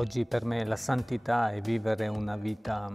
Oggi per me la santità è vivere una vita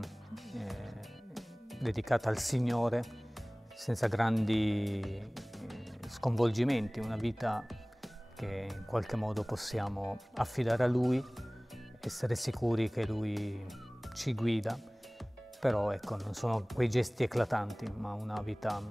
eh, dedicata al Signore senza grandi eh, sconvolgimenti, una vita che in qualche modo possiamo affidare a Lui, essere sicuri che Lui ci guida, però ecco, non sono quei gesti eclatanti, ma una vita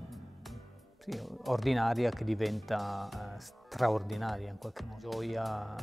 sì, ordinaria che diventa eh, straordinaria in qualche modo. Gioia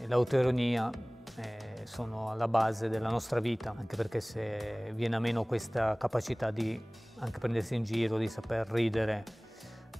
e l'autoironia eh, sono alla base della nostra vita, anche perché se viene a meno questa capacità di anche prendersi in giro, di saper ridere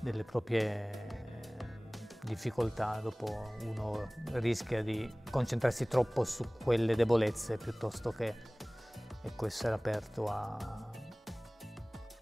delle proprie difficoltà, dopo uno rischia di concentrarsi troppo su quelle debolezze piuttosto che ecco, essere aperto a,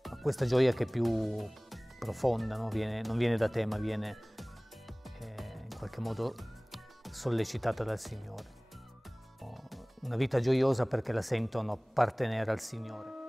a questa gioia che è più profonda, no? viene, non viene da te ma viene eh, in qualche modo sollecitata dal Signore. Una vita gioiosa perché la sentono appartenere al Signore.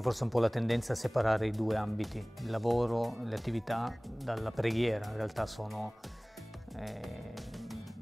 C'è forse un po' la tendenza a separare i due ambiti, il lavoro, le attività dalla preghiera, in realtà sono eh,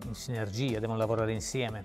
in sinergia, devono lavorare insieme,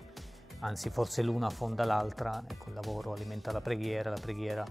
anzi forse l'una fonda l'altra, ecco, il lavoro alimenta la preghiera, la preghiera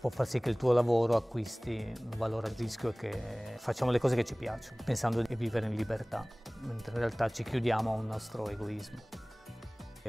può far sì che il tuo lavoro acquisti un valore a rischio e che facciamo le cose che ci piacciono, pensando di vivere in libertà, mentre in realtà ci chiudiamo a un nostro egoismo.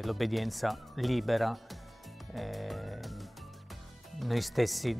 L'obbedienza libera eh, noi stessi,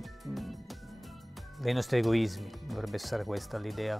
dei nostri egoismi, dovrebbe essere questa l'idea,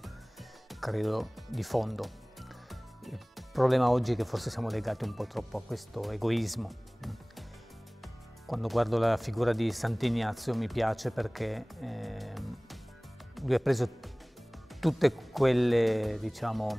credo, di fondo. Il problema oggi è che forse siamo legati un po' troppo a questo egoismo. Quando guardo la figura di Sant'Ignazio mi piace perché eh, lui ha preso tutte quelle, diciamo,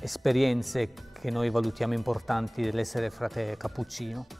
esperienze che noi valutiamo importanti dell'essere frate cappuccino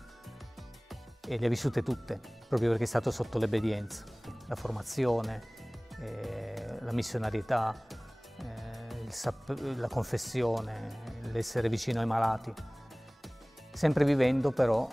e le ha vissute tutte proprio perché è stato sotto l'obbedienza, la formazione, eh, la missionarietà, eh, la confessione, l'essere vicino ai malati, sempre vivendo però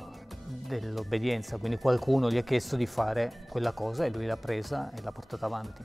dell'obbedienza, quindi qualcuno gli ha chiesto di fare quella cosa e lui l'ha presa e l'ha portata avanti.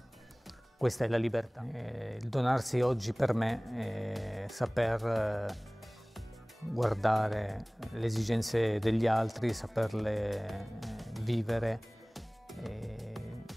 Questa è la libertà. Eh, il donarsi oggi per me è saper eh, guardare le esigenze degli altri, saperle vivere,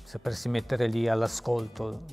sapersi mettere lì all'ascolto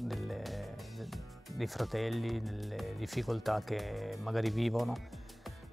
dei fratelli, delle difficoltà che magari vivono,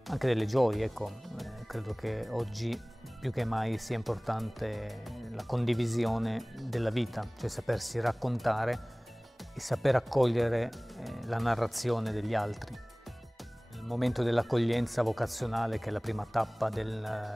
anche delle gioie. Ecco. Eh, credo che oggi più che mai sia importante la condivisione della vita, cioè sapersi raccontare e saper accogliere eh, la narrazione degli altri. Momento dell'accoglienza vocazionale, che è la prima tappa del,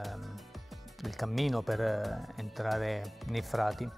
del cammino per eh, entrare nei frati.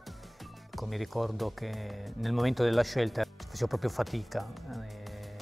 Ecco, mi ricordo che nel momento della scelta facevo proprio fatica, eh,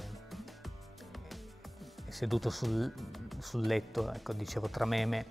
seduto sul, sul letto, ecco, dicevo tra me e me,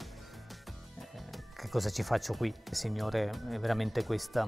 eh, che cosa ci faccio qui? Signore, è veramente questa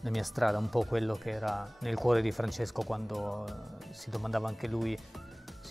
la mia strada, un po' quello che era nel cuore di Francesco quando si domandava anche lui,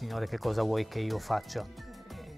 Signore, che cosa vuoi che io faccia?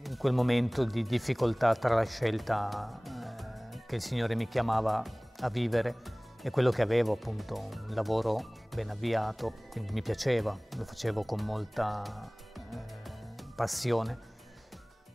in quel momento di difficoltà tra la scelta eh, che il Signore mi chiamava a vivere e quello che avevo, appunto, un lavoro ben avviato, quindi mi piaceva, lo facevo con molta eh, passione.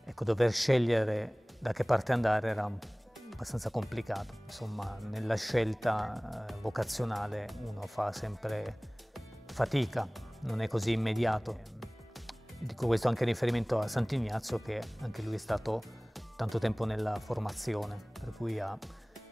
Ecco, dover scegliere da che parte andare era abbastanza complicato. Insomma, nella scelta eh, vocazionale uno fa sempre fatica, non è così immediato. Dico questo anche in riferimento a Sant'Ignazio che anche lui è stato tanto tempo nella formazione, per cui ha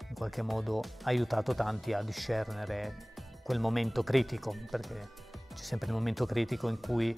in qualche modo aiutato tanti a discernere quel momento critico, perché c'è sempre il momento critico in cui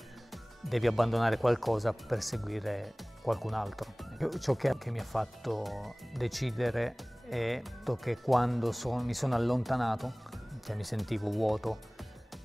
devi abbandonare qualcosa per seguire qualcun altro. Ciò che, mi ha fatto decidere è che quando sono, mi sono allontanato, cioè mi sentivo vuoto,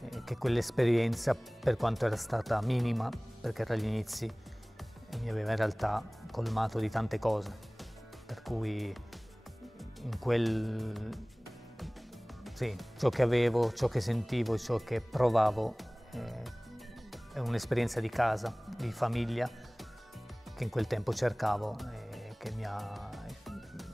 eh, che quell'esperienza, per quanto era stata minima, perché era agli inizi, mi aveva in realtà colmato di tante cose, per cui in quel, sì, ciò che avevo, ciò che sentivo, ciò che provavo eh, è un'esperienza di casa, di famiglia che in quel tempo cercavo e che mi, ha,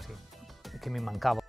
sì, che mi mancava